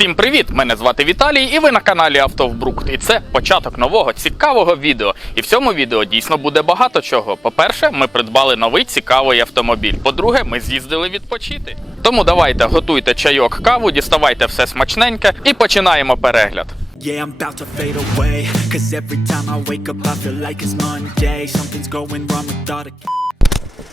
Всім привіт! Мене звати Віталій, і ви на каналі Автовбрукт. І це початок нового цікавого відео. І в цьому відео дійсно буде багато чого. По-перше, ми придбали новий цікавий автомобіль. По-друге, ми з'їздили відпочити. Тому давайте готуйте чайок, каву, діставайте все смачненьке і починаємо перегляд. Yeah, I'm about to fade away Cause every time I wake up I feel like it's Monday Something's going wrong with all the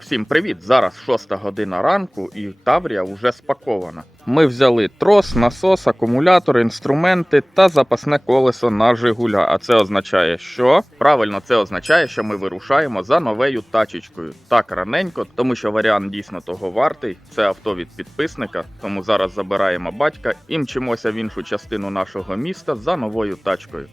Всім привіт! Зараз 6 година ранку і Таврія вже спакована. Ми взяли трос, насос, акумулятор, інструменти та запасне колесо на Жигуля. А це означає, що правильно це означає, що ми вирушаємо за новою тачечкою. Так раненько, тому що варіант дійсно того вартий. Це авто від підписника. Тому зараз забираємо батька і мчимося в іншу частину нашого міста за новою тачкою.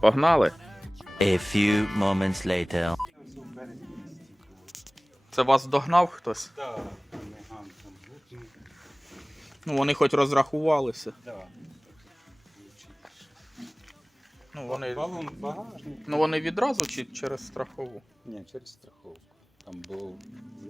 Погнали! A few moments later. Це вас догнав хтось? Так, Ну вони хоч розрахувалися. да. Ну вони, Балон багажник. ну вони відразу чи через страхову? Ні, через страховку. Там був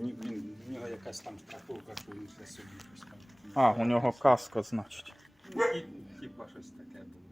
він, в нього якась там страховка, що він ще собі щось там. А, у нього каска, значить. Ну, і- Хіба щось таке було.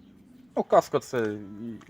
Ну, каска це і,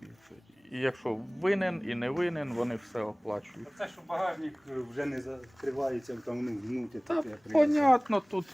і якщо винен і не винен, вони все оплачують. Оце, що багажник е, вже не закривається, там ну, внутрі Та таке привезено. понятно, тут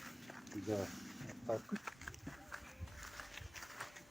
Да. Так.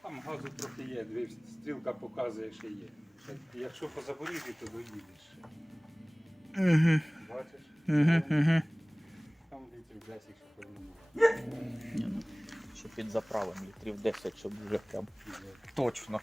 Там газу трохи є, дивись, стрілка показує, що є. Якщо по Запоріжжю, то доїдеш. угу, Бачиш? угу, угу. Там літрів 10, що певно. Ще під заправом літрів 10, щоб вже прям точно.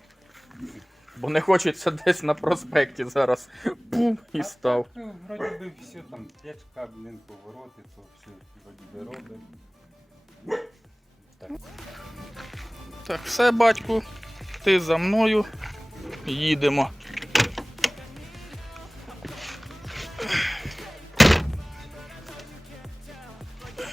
Бо не хочеться десь на проспекті зараз пум і став. Ну, вроді би все там, печка, блин, повороти, то все вроді би робить. Так. Все, батьку, ти за мною. Їдемо.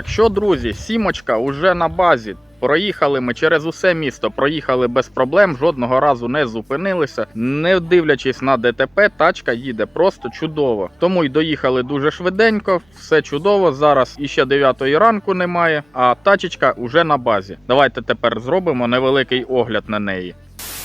Так, що, друзі, сімочка уже на базі. Проїхали ми через усе місто, проїхали без проблем, жодного разу не зупинилися. Не дивлячись на ДТП, тачка їде просто чудово. Тому й доїхали дуже швиденько, все чудово. Зараз іще 9 ранку немає, а тачечка уже на базі. Давайте тепер зробимо невеликий огляд на неї.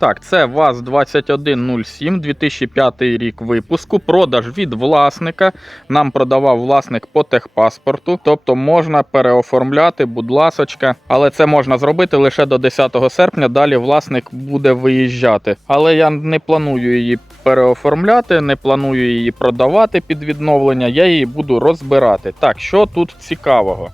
Так, це ВАЗ 2107, 2005 рік випуску. Продаж від власника. Нам продавав власник по техпаспорту, тобто можна переоформляти, будь ласочка. Але це можна зробити лише до 10 серпня. Далі власник буде виїжджати. Але я не планую її переоформляти, не планую її продавати під відновлення. Я її буду розбирати. Так, що тут цікавого?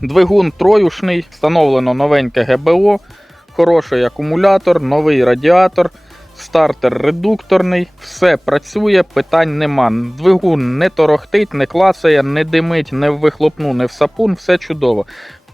Двигун троюшний, встановлено новеньке ГБО, хороший акумулятор, новий радіатор, стартер редукторний, все працює, питань нема. Двигун не торохтить, не клацає, не димить, не в вихлопну, не в сапун, все чудово.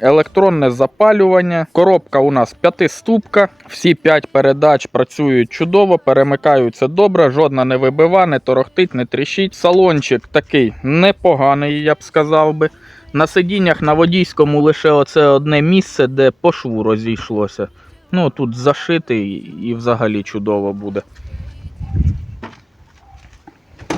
Електронне запалювання. Коробка у нас п'ятиступка. Всі п'ять передач працюють чудово, перемикаються добре, жодна не вибива, не торохтить, не тріщить. Салончик такий непоганий, я б сказав би. На сидіннях на водійському лише оце одне місце, де по шву розійшлося. Ну тут зашитий і взагалі чудово буде.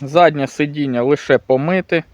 Заднє сидіння лише помити.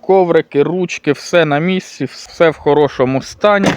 Коврики, ручки, все на місці, все в хорошому стані.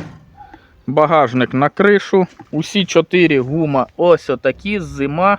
Багажник на кришу. Усі чотири гума ось отакі, зима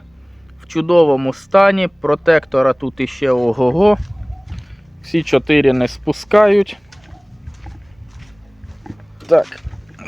в чудовому стані. Протектора тут іще ого-го. Всі чотири не спускають. Так.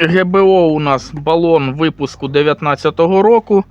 ГБО у нас балон випуску 19-го року.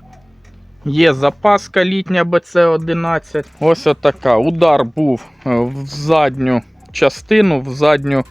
Є запаска літня БЦ-11. Ось отака. Удар був е, в задню частину, в задню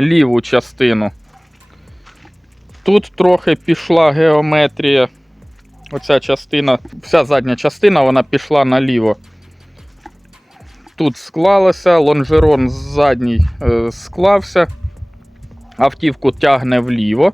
ліву частину. Тут трохи пішла геометрія. Оця частина, вся задня частина вона пішла наліво. Тут склалося, лонжерон задній е, склався, автівку тягне вліво.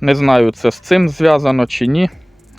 Не знаю, це з цим зв'язано чи ні,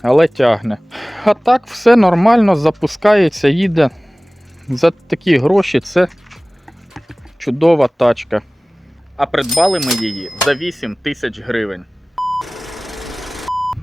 але тягне. А так все нормально, запускається, їде. За такі гроші це Чудова тачка. А придбали ми її за 8 тисяч гривень.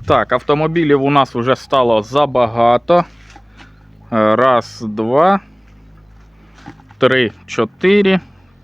Так, автомобілів у нас вже стало забагато. Е, Раз, два, три, чотири,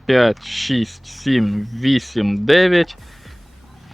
п'ять, шість, сім, вісім, дев'ять.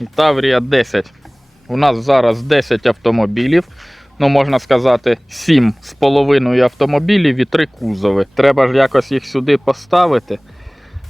І Таврія 10. У нас зараз 10 автомобілів. Ну, можна сказати, 7 з половиною автомобілів і 3 кузови. Треба ж якось їх сюди поставити.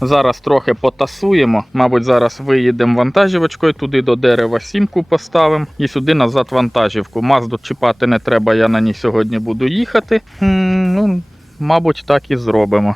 Зараз трохи потасуємо. Мабуть, зараз виїдемо вантажівочкою туди до дерева сімку поставимо і сюди назад вантажівку. Мазду чіпати не треба, я на ній сьогодні буду їхати. Ну, мабуть, так і зробимо.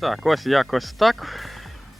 Так, ось якось так.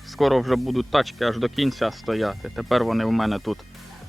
Скоро вже будуть тачки аж до кінця стояти. Тепер вони в мене тут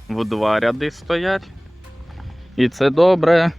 в два ряди стоять. І це добре.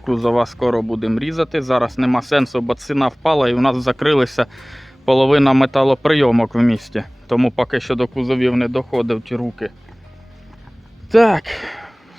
Кузова скоро будемо різати. Зараз нема сенсу, бо ціна впала і у нас закрилися половина металоприйомок в місті. Тому поки що до кузовів не доходив ті руки. Так,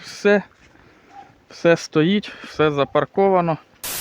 все. Все стоїть, все запарковано.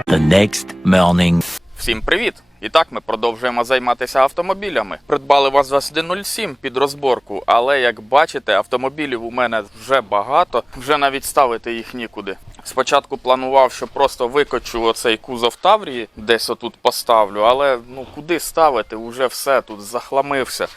The next morning. Всім привіт! І так ми продовжуємо займатися автомобілями. Придбали вас 2107 під розборку, але як бачите, автомобілів у мене вже багато, вже навіть ставити їх нікуди. Спочатку планував, що просто викочу оцей кузов Таврії, десь отут поставлю, але ну куди ставити? Уже все тут захламився.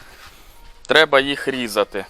Треба їх різати.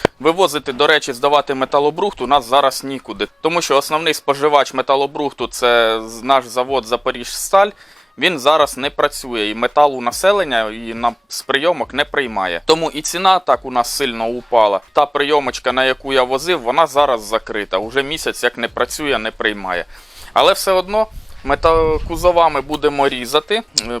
Вивозити, до речі, здавати металобрухт у нас зараз нікуди, тому що основний споживач металобрухту це наш завод Запоріжсталь. Він зараз не працює і металу населення і на з прийомок не приймає. Тому і ціна так у нас сильно упала. Та прийомочка, на яку я возив, вона зараз закрита. Уже місяць як не працює, не приймає. Але все одно мета кузовами будемо різати, е,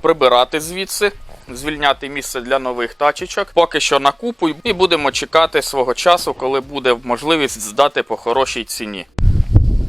прибирати звідси. Звільняти місце для нових тачечок, поки що на купу, і будемо чекати свого часу, коли буде можливість здати по хорошій ціні.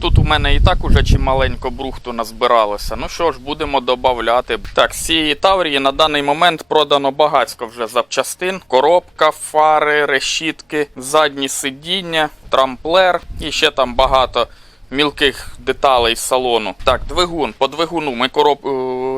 Тут у мене і так уже чималенько брухту назбиралося. Ну що ж, будемо додавати. Так, з цієї Таврії на даний момент продано багатько вже запчастин: коробка, фари, решітки, задні сидіння, трамплер і ще там багато. Мілких деталей з салону. Так, двигун. По двигуну ми короб... е,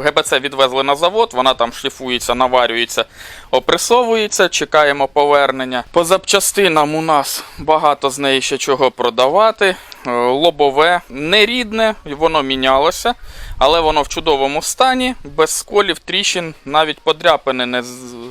ГБЦ відвезли на завод, вона там шліфується, наварюється, опресовується, чекаємо повернення. По запчастинам у нас багато з неї ще чого продавати. Е, Лобове не рідне, воно мінялося, але воно в чудовому стані, без сколів, тріщин, навіть подряпини, не...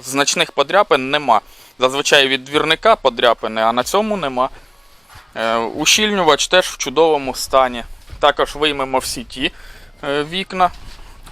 значних подряпин нема. Зазвичай від двірника подряпини, а на цьому нема. Е, Ущільнювач теж в чудовому стані. Також виймемо всі ті е, вікна.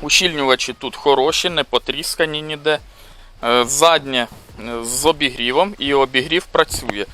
Ущільнювачі тут хороші, не потріскані ніде. Заднє з обігрівом і обігрів працює.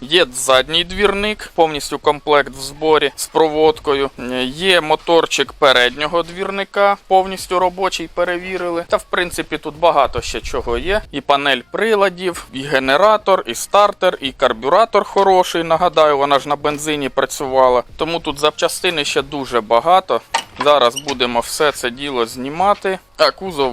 Є задній двірник, повністю комплект в зборі з проводкою. Є моторчик переднього двірника, повністю робочий, перевірили. Та в принципі тут багато ще чого є. І панель приладів, і генератор, і стартер, і карбюратор хороший. Нагадаю, вона ж на бензині працювала. Тому тут запчастини ще дуже багато. Зараз будемо все це діло знімати, а кузов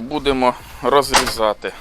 будемо розрізати.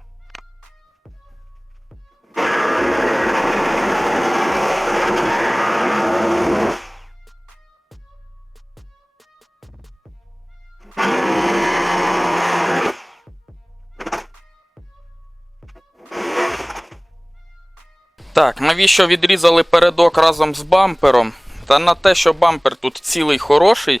Так, навіщо відрізали передок разом з бампером? Та на те, що бампер тут цілий хороший,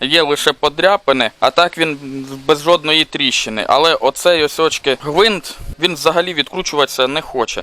є лише подряпини, а так він без жодної тріщини. Але оцей ось очки гвинт, він взагалі відкручуватися не хоче.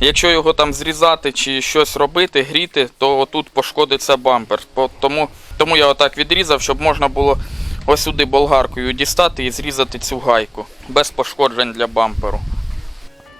Якщо його там зрізати чи щось робити, гріти, то тут пошкодиться бампер. Тому, тому я отак відрізав, щоб можна було ось сюди болгаркою дістати і зрізати цю гайку без пошкоджень для бамперу.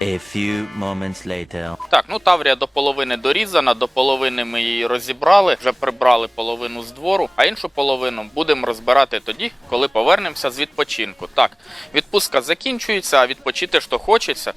A few moments later. Так, ну Таврія до половини дорізана, до половини ми її розібрали, вже прибрали половину з двору, а іншу половину будемо розбирати тоді, коли повернемося з відпочинку. Так, відпустка закінчується, а відпочити що хочеться.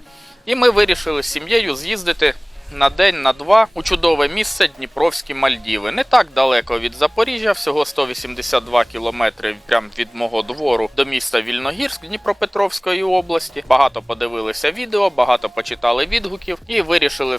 І ми вирішили з сім'єю з'їздити на день, на два у чудове місце Дніпровські Мальдіви. Не так далеко від Запоріжжя, всього 182 кілометри прямо від мого двору до міста Вільногірськ Дніпропетровської області. Багато подивилися відео, багато почитали відгуків і вирішили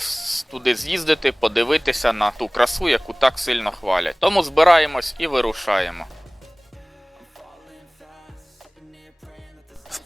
туди з'їздити, подивитися на ту красу, яку так сильно хвалять. Тому збираємось і вирушаємо.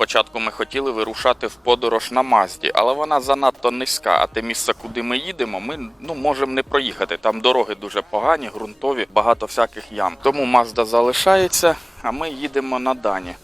Спочатку ми хотіли вирушати в подорож на Мазді, але вона занадто низька, а те місце, куди ми їдемо, ми ну, можемо не проїхати. Там дороги дуже погані, ґрунтові, багато всяких ям. Тому Мазда залишається, а ми їдемо на Дані.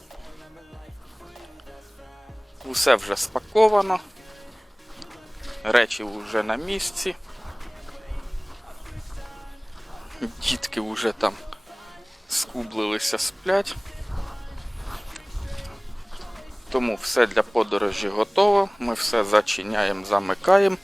Усе вже спаковано. Речі вже на місці. Дітки вже там скублилися, сплять. Тому все для подорожі готово. Ми все зачиняємо, замикаємо.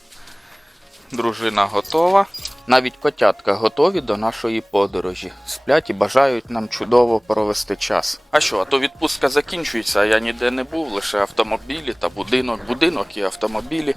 Дружина готова. Навіть котятка готові до нашої подорожі. Сплять і бажають нам чудово провести час. А що, а то відпустка закінчується, а я ніде не був, лише автомобілі та будинок, будинок і автомобілі.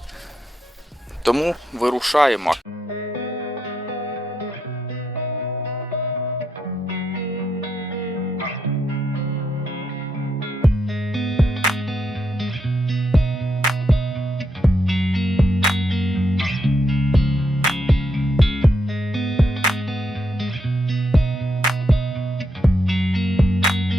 Тому вирушаємо.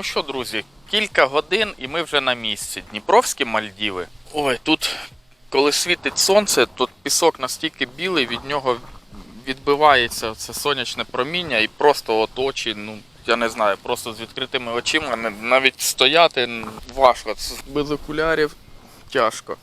Ну що, друзі, кілька годин і ми вже на місці. Дніпровські Мальдіви. Ой, тут, коли світить сонце, тут пісок настільки білий, від нього відбивається це сонячне проміння і просто от очі, ну я не знаю, просто з відкритими очима навіть стояти важко. Без окулярів тяжко.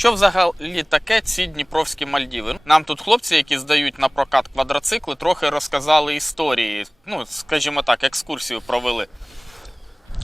Що взагалі таке ці Дніпровські Мальдіви? Нам тут хлопці, які здають на прокат квадроцикли, трохи розказали історії. Ну, скажімо так, екскурсію провели.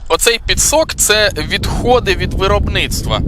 Оцей підсок це відходи від виробництва.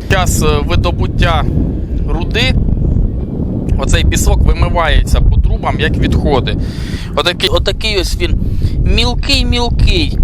Під час е, видобуття руди оцей пісок вимивається по трубам як відходи. Отакий, отакий ось він мілкий-мілкий.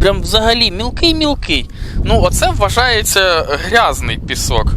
Прям взагалі мілкий-мілкий. Ну, оце вважається грязний пісок.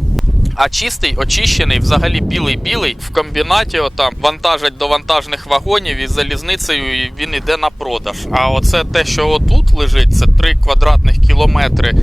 А чистий, очищений, взагалі білий-білий в комбінаті отам вантажать до вантажних вагонів і залізницею і він йде на продаж. А оце те, що отут лежить, це 3 квадратних кілометри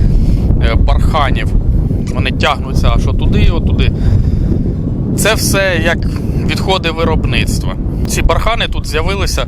е, барханів. Вони тягнуться аж отуди і отуди. Це все як відходи виробництва. Ці бархани тут з'явилися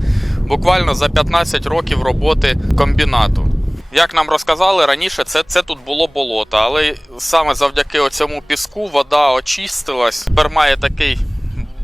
буквально за 15 років роботи комбінату. Як нам розказали раніше, це, це тут було болото, але саме завдяки цьому піску вода очистилась. Тепер має такий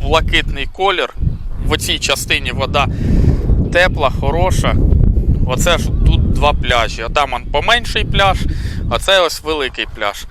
блакитний колір. В цій частині вода тепла, хороша. Оце ж тут два пляжі. А он поменший пляж, а це ось великий пляж.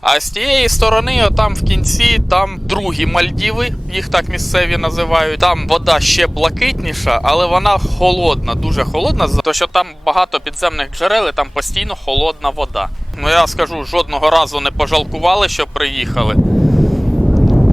А з тієї сторони, отам в кінці, там другі Мальдіви, їх так місцеві називають. Там вода ще блакитніша, але вона холодна, дуже холодна, тому що там багато підземних джерел, і там постійно холодна вода. Ну я скажу, жодного разу не пожалкували, що приїхали.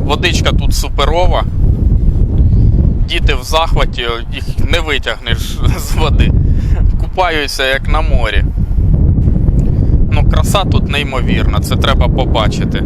Водичка тут суперова. Діти в захваті, їх не витягнеш з води. Купаються як на морі. Ну, краса тут неймовірна, це треба побачити.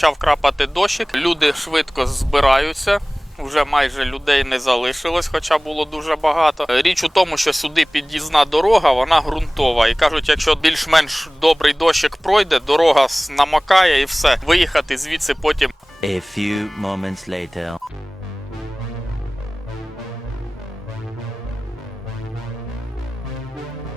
Почав крапати дощик, люди швидко збираються. Вже майже людей не залишилось, хоча було дуже багато. Річ у тому, що сюди під'їзна дорога, вона ґрунтова. І кажуть, якщо більш-менш добрий дощик пройде, дорога намокає і все. Виїхати звідси потім A few moments later.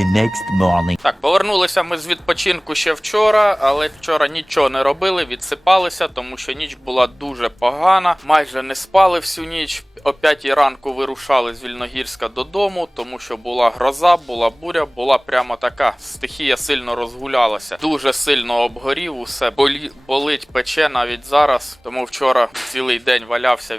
The next morning. Так, повернулися ми з відпочинку ще вчора, але вчора нічого не робили, відсипалися, тому що ніч була дуже погана. Майже не спали всю ніч. О 5 ранку вирушали з Вільногірська додому, тому що була гроза, була буря, була прямо така стихія сильно розгулялася. Дуже сильно обгорів, усе болі, болить, пече навіть зараз. Тому вчора цілий день валявся,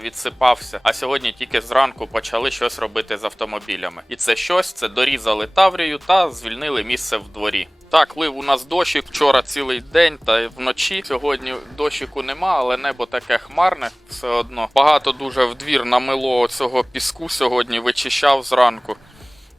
відсипався. А сьогодні тільки зранку почали щось робити з автомобілями. І це щось це дорізали Таврію та звільнили місце в дворі. Так, лив у нас дощик вчора цілий день та вночі. Сьогодні дощику нема, але небо таке хмарне все одно. Багато дуже в двір намило цього піску сьогодні, вичищав зранку.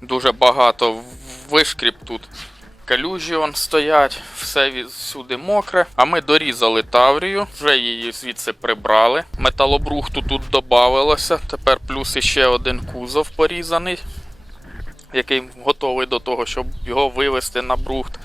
Дуже багато вишкріп тут. Калюжі он стоять, все всюди мокре. А ми дорізали Таврію, вже її звідси прибрали. Металобрухту тут додавалося. Тепер плюс іще один кузов порізаний який готовий до того, щоб його вивезти на брухт.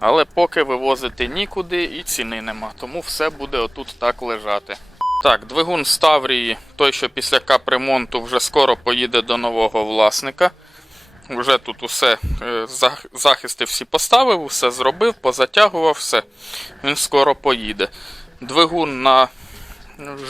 Але поки вивозити нікуди і ціни нема, тому все буде отут так лежати. Так, двигун з Таврії, той, що після капремонту вже скоро поїде до нового власника. Вже тут усе е, захисти всі поставив, все зробив, позатягував, все. Він скоро поїде. Двигун на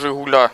Жигуля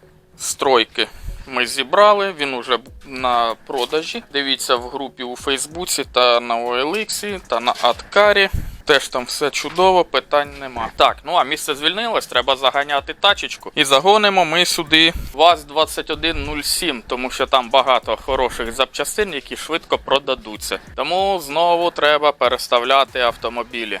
стройки ми зібрали, він уже на продажі. Дивіться в групі у Фейсбуці та на OLX, та на Аткарі. Теж там все чудово, питань нема. Так, ну а місце звільнилось, треба заганяти тачечку. І загонимо ми сюди ВАЗ-2107, тому що там багато хороших запчастин, які швидко продадуться. Тому знову треба переставляти автомобілі.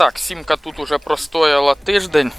Так, сімка тут уже простояла тиждень.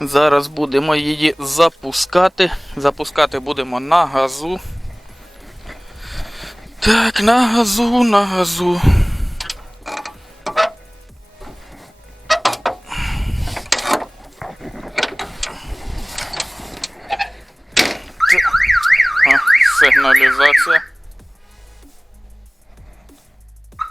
Зараз будемо її запускати. Запускати будемо на газу. Так, на газу, на газу.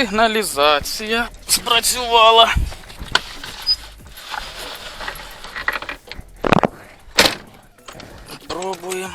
Сигналізація спрацювала. Пробуємо.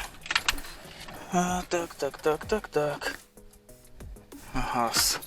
А, так, так, так, так, так. Газ.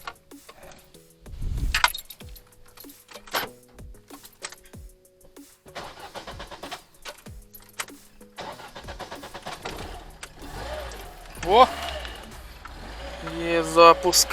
О! Є запуск.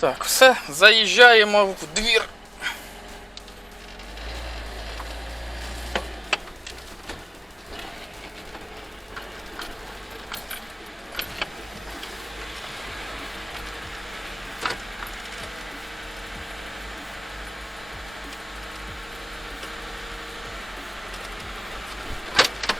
Так, все, заїжджаємо в двір.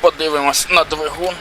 Подивимось на двигун.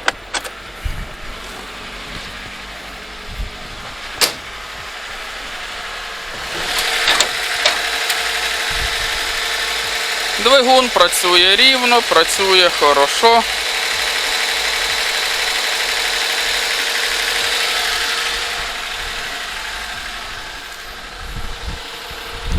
Двигун працює рівно, працює хорошо.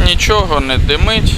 Нічого не димить.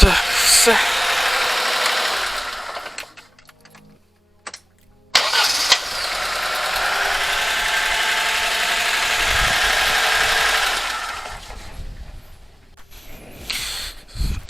Так, все.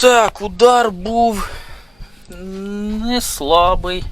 Так, удар був не слабий.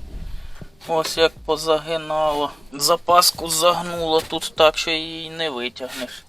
Ось як позагинало. Запаску загнуло тут так, що її не витягнеш.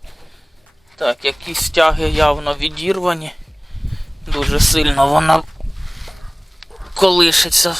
Так, якісь стяги явно відірвані. Дуже сильно вона колишиться.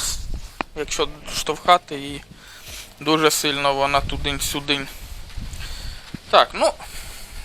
Якщо штовхати її, дуже сильно вона туди-сюди. Так, ну,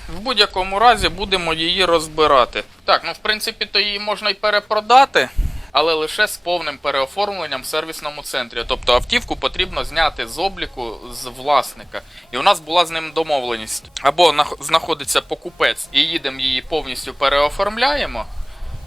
В будь-якому разі будемо її розбирати. Так, ну в принципі, то її можна й перепродати, але лише з повним переоформленням в сервісному центрі. Тобто автівку потрібно зняти з обліку з власника. І у нас була з ним домовленість. Або знаходиться покупець і їдемо її повністю переоформляємо.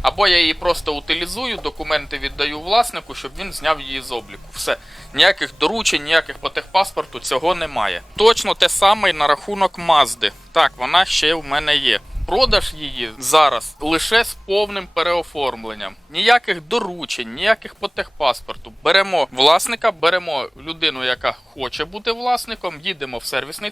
Або я її просто утилізую, документи віддаю власнику, щоб він зняв її з обліку. Все. Ніяких доручень, ніяких по техпаспорту цього немає. Точно те саме і на рахунок Мазди. Так, вона ще в мене є. Продаж її зараз лише з повним переоформленням. Ніяких доручень, ніяких по техпаспорту. Беремо власника, беремо людину, яка хоче бути власником, їдемо в сервісний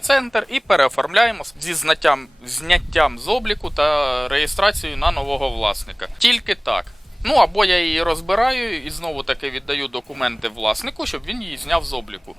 центр і переоформляємо зі зняттям, зняттям з обліку та реєстрацією на нового власника. Тільки так. Ну або я її розбираю і знову таки віддаю документи власнику, щоб він її зняв з обліку.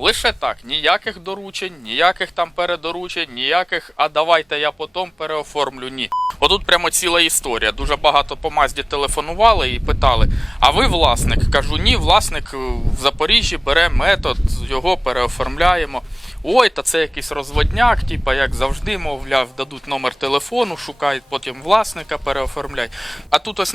Лише так, ніяких доручень, ніяких там передоручень, ніяких, а давайте я потім переоформлю. Ні. Отут прямо ціла історія. Дуже багато по Мазді телефонували і питали: а ви власник? Кажу, ні, власник е, в Запоріжжі бере метод, його переоформляємо. Ой, та це якийсь розводняк, типа як завжди, мовляв, дадуть номер телефону, шукають потім власника, переоформляють. А тут ось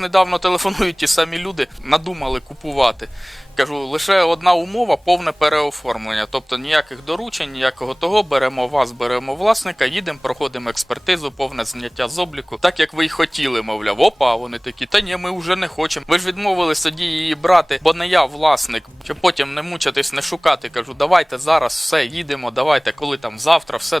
недавно телефонують ті самі люди, надумали купувати. Кажу, лише одна умова повне переоформлення. Тобто ніяких доручень, ніякого того. Беремо вас, беремо власника, їдемо, проходимо експертизу, повне зняття з обліку, так як ви й хотіли, мовляв. Опа, вони такі, та ні, ми вже не хочемо. Ви ж відмовились тоді її брати, бо не я власник, щоб потім не мучитись, не шукати. Кажу, давайте зараз все, їдемо, давайте, коли там завтра все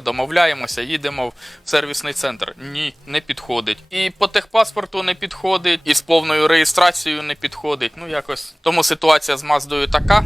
домовляємося, їдемо в сервісний центр. Ні, не підходить. І по техпаспорту не підходить, і з повною реєстрацією не підходить. Ну якось тому ситуація з Маздою така.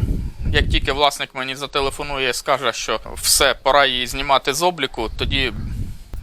Як тільки власник мені зателефонує і скаже, що все, пора її знімати з обліку, тоді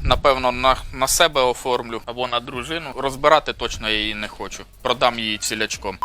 напевно на, на себе оформлю або на дружину. Розбирати точно я її не хочу. Продам її цілячком.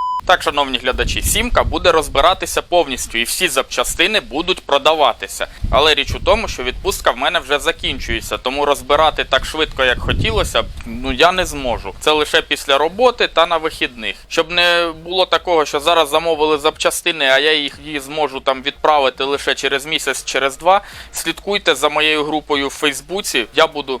Так, шановні глядачі, сімка буде розбиратися повністю, і всі запчастини будуть продаватися. Але річ у тому, що відпустка в мене вже закінчується, тому розбирати так швидко, як хотілося ну я не зможу. Це лише після роботи та на вихідних. Щоб не було такого, що зараз замовили запчастини, а я їх зможу там відправити лише через місяць, через два. Слідкуйте за моєю групою в Фейсбуці. Я буду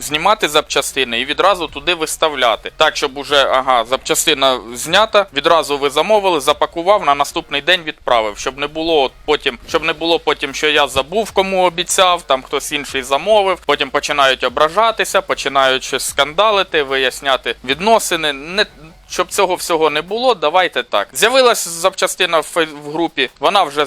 знімати запчастини і відразу туди виставляти. Так, щоб уже ага, запчастина знята, відразу ви замовили, запакував, на наступний день відправив, щоб не було потім, щоб не було потім, що я забув, кому обіцяв, там хтось інший замовив. Потім починають ображатися, починають щось скандалити, виясняти відносини. Не щоб цього всього не було, давайте так. З'явилась запчастина в, групі, вона вже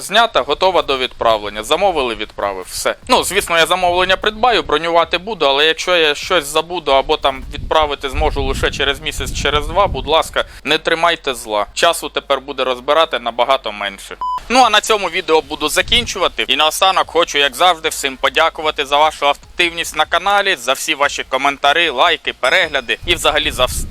знята, готова до відправлення. Замовили, відправив. Все. Ну, звісно, я замовлення придбаю, бронювати буду, але якщо я щось забуду або там відправити зможу лише через місяць, через два, будь ласка, не тримайте зла. Часу тепер буде розбирати набагато менше. Ну а на цьому відео буду закінчувати. І наостанок хочу, як завжди, всім подякувати за вашу активність на каналі, за всі ваші коментарі, лайки, перегляди і взагалі за вс-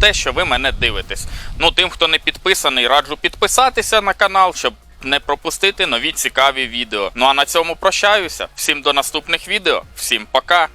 те, що ви мене дивитесь. Ну, тим, хто не підписаний, раджу підписатися на канал, щоб не пропустити нові цікаві відео. Ну а на цьому прощаюся. Всім до наступних відео, всім пока.